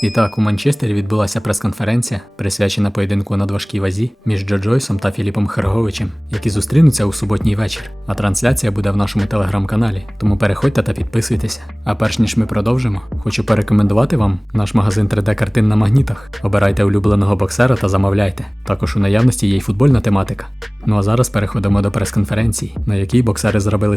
І так, у Манчестері відбулася прес-конференція, присвячена поєдинку на важкій вазі між Джо Джойсом та Філіпом Херговичем, які зустрінуться у суботній вечір. А трансляція буде в нашому телеграм-каналі, тому переходьте та підписуйтеся. А перш ніж ми продовжимо, хочу порекомендувати вам наш магазин 3D-картин на магнітах. Обирайте улюбленого боксера та замовляйте. Також у наявності є й футбольна тематика. Ну а зараз переходимо до прес-конференції, на якій боксери зробили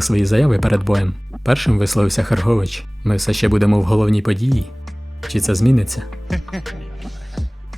свої заяви перед боєм. Першим висловився Хергович. Ми все ще будемо в головній події. Чи це зміниться?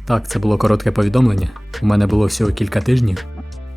Так, це було коротке повідомлення. У мене було всього кілька тижнів.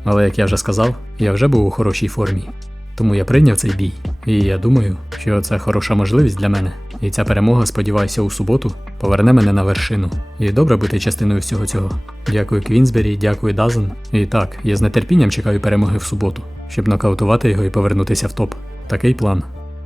Але як я вже сказав, я вже був у хорошій формі. Тому я прийняв цей бій. І я думаю, що це хороша можливість для мене. І ця перемога, сподіваюся, у суботу поверне мене на вершину. І добре бути частиною всього цього. Дякую Квінсбері, дякую Дазен. І так, я з нетерпінням чекаю перемоги в суботу, щоб нокаутувати його і повернутися в топ. Такий план.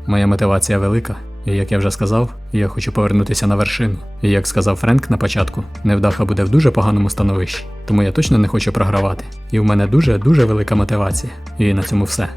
Моя мотивація велика. Як я вже сказав, я хочу повернутися на вершину. І як сказав Френк на початку, невдаха буде в дуже поганому становищі, тому я точно не хочу програвати. І в мене дуже дуже велика мотивація. І на цьому все.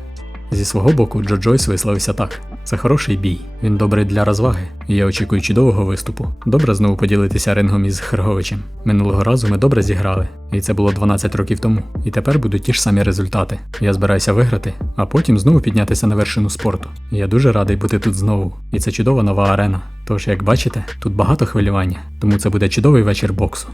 Зі свого боку, Джо Джойс висловився так: це хороший бій, він добрий для розваги, і я очікую чудового виступу. Добре знову поділитися рингом із Херговичем. Минулого разу ми добре зіграли, і це було 12 років тому. І тепер будуть ті ж самі результати. Я збираюся виграти, а потім знову піднятися на вершину спорту. Я дуже радий бути тут знову, і це чудова нова арена. Тож, як бачите, тут багато хвилювання, тому це буде чудовий вечір боксу.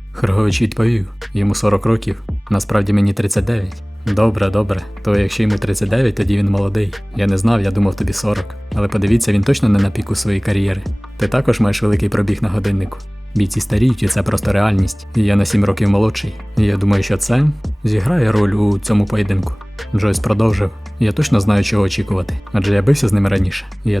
Хергович відповів, йому 40 років, насправді мені 39. Добре, добре. То якщо йому 39, тоді він молодий. Я не знав, я думав тобі 40. Але подивіться, він точно не на піку своєї кар'єри. Ти також маєш великий пробіг на годиннику. Бійці старіють, і це просто реальність. І я на 7 років молодший. І я думаю, що це зіграє роль у цьому поєдинку. Джойс продовжив. Я точно знаю, чого очікувати, адже я бився з ним раніше, і я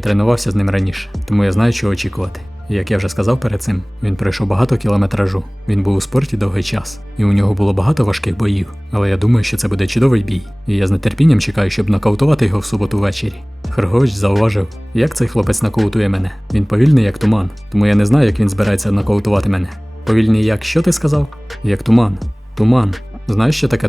тренувався з ним раніше, тому я знаю, чого очікувати. Як я вже сказав перед цим, він пройшов багато кілометражу. Він був у спорті довгий час, і у нього було багато важких боїв. Але я думаю, що це буде чудовий бій, і я з нетерпінням чекаю, щоб нокаутувати його в суботу ввечері. Хергович зауважив, як цей хлопець нокаутує мене. Він повільний, як туман, тому я не знаю, як він збирається нокаутувати мене. Повільний, як що ти сказав? Як туман. Туман. Знаєш, що таке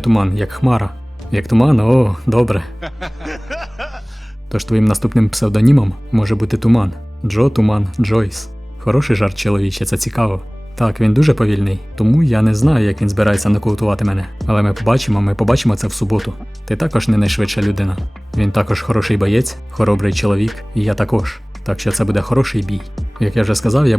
туман, як хмара. Як туман, о, добре. Тож твоїм наступним псевдонімом може бути туман. Джо Туман Джойс. Хороший жарт, чоловіче, це цікаво. Так, він дуже повільний, тому я не знаю, як він збирається нокаутувати мене. Але ми побачимо, ми побачимо це в суботу. Ти також не найшвидша людина. Він також хороший боєць, хоробрий чоловік, і я також. Так що це буде хороший бій. Як я вже сказав, я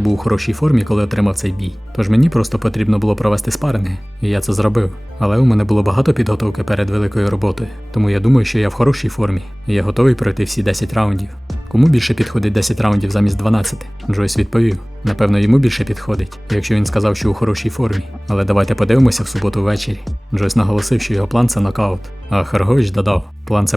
був у хорошій формі, коли отримав цей бій. Тож мені просто потрібно було провести спаринги, і я це зробив. Але у мене було багато підготовки перед великою роботою, тому я думаю, що я в хорошій формі, і я готовий пройти всі 10 раундів. Кому більше підходить 10 раундів замість 12? Джойс відповів. Напевно, йому більше підходить, якщо він сказав, що у хорошій формі. Але давайте подивимося в суботу ввечері. Джойс наголосив, що його план це нокаут. А Харгович додав: план це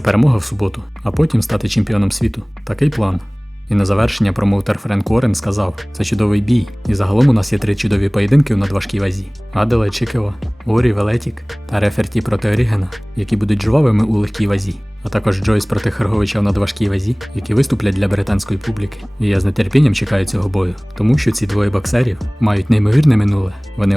перемога в суботу, а потім стати чемпіоном світу. Такий план. І на завершення промоутер Френк Уоррен сказав: це чудовий бій, і загалом у нас є три чудові поєдинки у надважкій вазі: Аделе Чикева, Орі Велетік та Реферті проти Орігена, які будуть жвавими у легкій вазі. А також Джойс проти Херговича в надважкій вазі, які виступлять для британської публіки. І я з нетерпінням чекаю цього бою, тому що ці двоє боксерів мають неймовірне минуле. Вони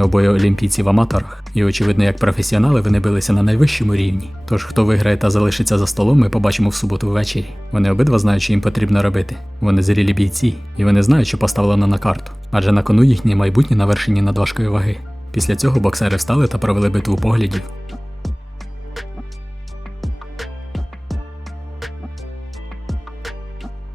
обоє олімпійці в аматорах, і очевидно, як професіонали вони билися на найвищому рівні. Тож хто виграє та залишиться за столом, ми побачимо в суботу ввечері. Вони обидва знають, що їм потрібно робити. Вони зрілі бійці, і вони знають, що поставлено на карту, адже на кону їхнє майбутнє на вершині надважкої ваги. Після цього боксери встали та провели битву поглядів.